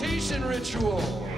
Initiation ritual.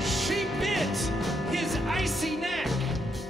She bit his icy neck,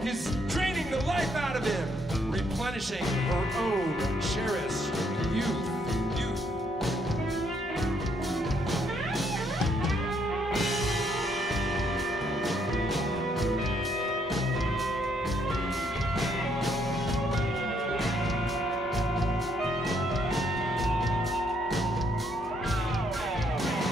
his draining the life out of him, replenishing her own cherished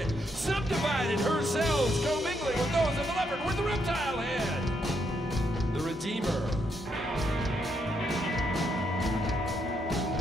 separated, subdivided her cells, commingling with those of the leopard with the reptile head. The Redeemer.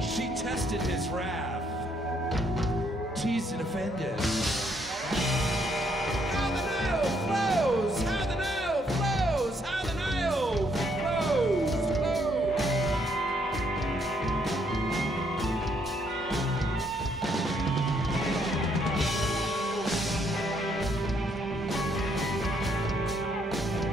She tested his wrath, teased and offended.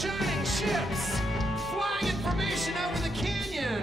Shining ships flying information over the canyon,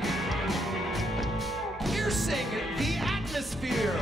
piercing the atmosphere.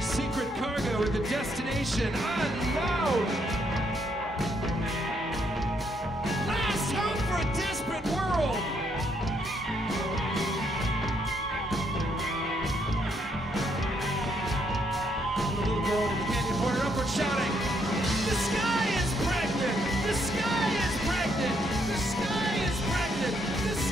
Secret cargo at the destination unknown.